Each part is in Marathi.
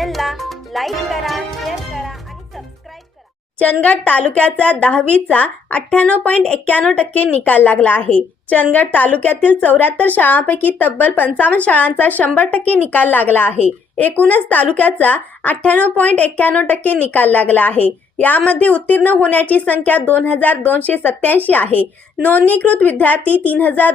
चॅनलला लाईक करा शेअर करा आणि सबस्क्राईब करा. चंदगड तालुक्याचा दहावीचा अठ्ठ्याण्णव पॉईंट एक्क्याण्णव टक्के निकाल लागला आहे. चंदगड तालुक्यातील चौऱ्याहत्तर शाळांपैकी तब्बल पंचावन्न शाळांचा शंभर टक्के निकाल लागला आहे. एकूणच तालुक्याचा अठ्ठ्याण्णव पॉईंट एक्क्याण्णव टक्के निकाल लागला आहे. यामध्ये उत्तीर्ण होण्याची संख्या दोन हजार दोनशे सत्याऐंशी आहे. नोंदणीकृत विद्यार्थी तीन हजार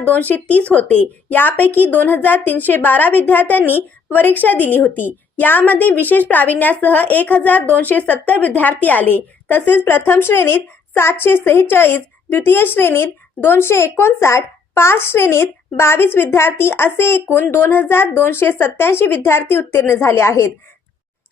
दोनशे तीस होते. यापैकी दोन हजार तीनशे बारा विद्यार्थ्यांनी परीक्षा दिली होती. यामध्ये विशेष प्रावीण्यासह एक हजार दोनशे सत्तर विद्यार्थी आले. तसेच प्रथम श्रेणीत सातशे सेहेचाळीस द्वितीय श्रेणीत दोनशे एकोणसाठ पाच श्रेणीत बावीस विद्यार्थी असे एकूण दोन हजार दोनशे सत्याऐंशी विद्यार्थी उत्तीर्ण झाले आहेत.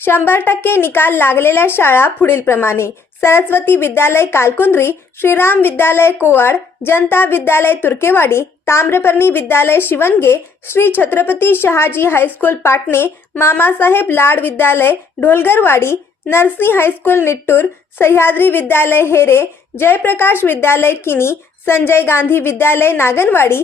शंभर टक्के निकाल लागलेल्या शाळा पुढीलप्रमाणे सरस्वती विद्यालय कालकुंद्री श्रीराम विद्यालय कोवाड जनता विद्यालय तुर्केवाडी ताम्रपर्णी विद्यालय शिवणगे श्री छत्रपती शहाजी हायस्कूल पाटणे मामासाहेब लाड विद्यालय ढोलगरवाडी नरसी हायस्कूल निट्टूर सह्याद्री विद्यालय हेरे जयप्रकाश विद्यालय किनी संजय गांधी विद्यालय Nagnawadi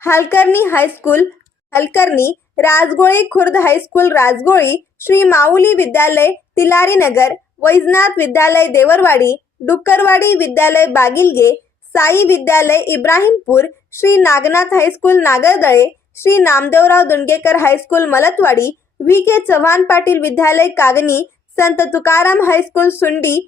Halkarni high school Halkarni Rajgoli Khurd high school Rajgoli Shri Mauli विद्यालय तिलारी नगर वैजनाथ विद्यालय देवरवाडी डुक्करवाडी विद्यालय बागिलगे साई विद्यालय Ibrahimpur Shri Nagnath high school Nagardale Shri Namdevrao Dundgekar high school Maltawadi V K Chavan Patil विद्यालय कागनी संत तुकाराम हायस्कूल सुंडी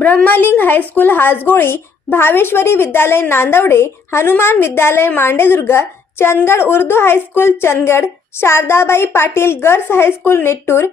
ब्रह्मलिंग हायस्कूल हासगोळी भावेश्वरी विद्यालय नांदवडे हनुमान विद्यालय Mandedurg Chandgad Urdu high school Chandgad Sharadabai Patil girls high school Nittur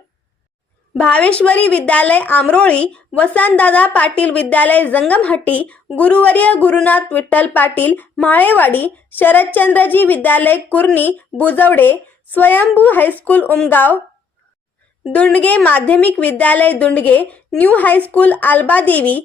Bhaveshwari विद्यालय आमरोळी वसंतदादा पाटील विद्यालय जंगमहट्टी गुरुवर्य गुरुनाथ विठ्ठल पाटील म्हाळेवाडी शरदचंद्रजी विद्यालय कुर्णी बुजवडे स्वयंभू हायस्कूल उमगाव दुंडगे माध्यमिक विद्यालय Dundage new high school Albadevi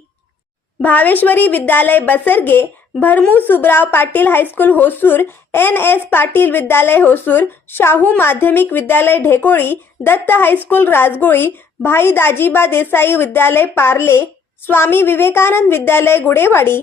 Bhaveshwari विद्यालय Basarge Bharmu Subrao Patil high school Hosur N S Patil विद्यालय होसूर शाहू माध्यमिक विद्यालय ढेकोळी दत्त हायस्कूल राजगोळी भाई दाजीबा देसाई विद्यालय पार्ले स्वामी विवेकानंद विद्यालय गुडेवाडी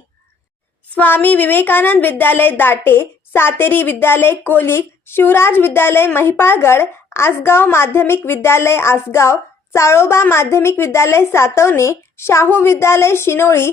स्वामी विवेकानंद विद्यालय दाटे सातेरी विद्यालय कोलिक शिवराज विद्यालय महिपाळगड आसगाव माध्यमिक विद्यालय आसगाव चाळोबा माध्यमिक विद्यालय सातवणे शाहू विद्यालय शिनोळी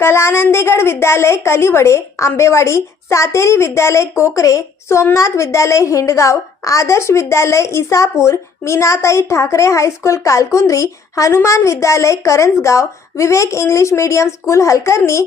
कलानंदेगड विद्यालय कलिवडे आंबेवाडी सातेरी विद्यालय कोकरे सोमनाथ विद्यालय हिंडगाव आदर्श विद्यालय इसापूर मीनाताई ठाकरे हायस्कूल कालकुंद्री हनुमान विद्यालय Karanjgaon Vivek English medium school Halkarni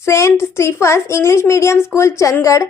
Saint Stephen's English medium school Chandgad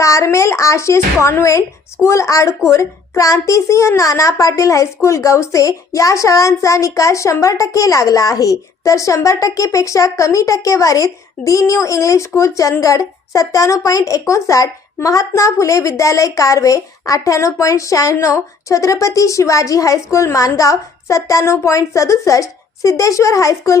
Carmel Ashish convent school Adkur Krantisinh Nana Patil high school Gavase या शाळांचा निकाल शंभर टक्के लागला आहे. तर शंभर टक्केपेक्षा कमी टक्केवारीत the new English school Chandgad सत्त्याण्णव पॉईंट एकोणसाठ महात्मा फुले विद्यालय कारवे अठ्ठ्याण्णव पॉईंट शहाण्णव छत्रपती शिवाजी हायस्कूल मानगाव सत्त्याण्णव पॉईंट सदुसष्ट सिद्धेश्वर हायस्कूल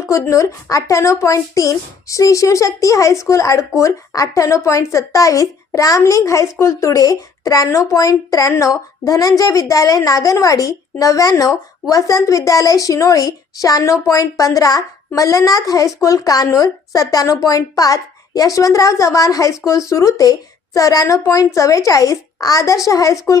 कुदनूर अठ्ठ्याण्णव पॉईंट तीन. श्री शिवशक्ती हायस्कूल अडकूर अठ्ठ्याण्णव पॉईंट सत्तावीस. रामलिंग हायस्कूल तुडे त्र्याण्णव पॉईंट त्र्याण्णव. धनंजय विद्यालय नागनवाडी नव्याण्णव. वसंत विद्यालय शिनोळी शहाण्णव पॉईंट पंधरा. मल्लनाथ हायस्कूल कानूर सत्त्याण्णव पॉईंट पाच. यशवंतराव चव्हाण हायस्कूल सुरुते चौऱ्याण्णव पॉईंट चव्वेचाळीस. आदर्श हायस्कूल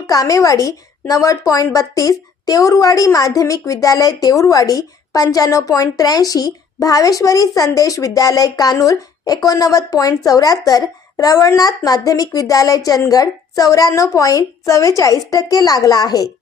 कामेवाडी नव्वद पॉईंट बत्तीस. तेऊरवाडी माध्यमिक विद्यालय तेऊरवाडी. पंच्याण्णव पॉईंट त्र्याऐंशी भावेश्वरी संदेश विद्यालय कानूर एकोणनव्वद पॉईंट चौऱ्याहत्तर रवळनाथ माध्यमिक विद्यालय चंदगड चौऱ्याण्णव पॉईंट चव्वेचाळीस टक्के लागला आहे.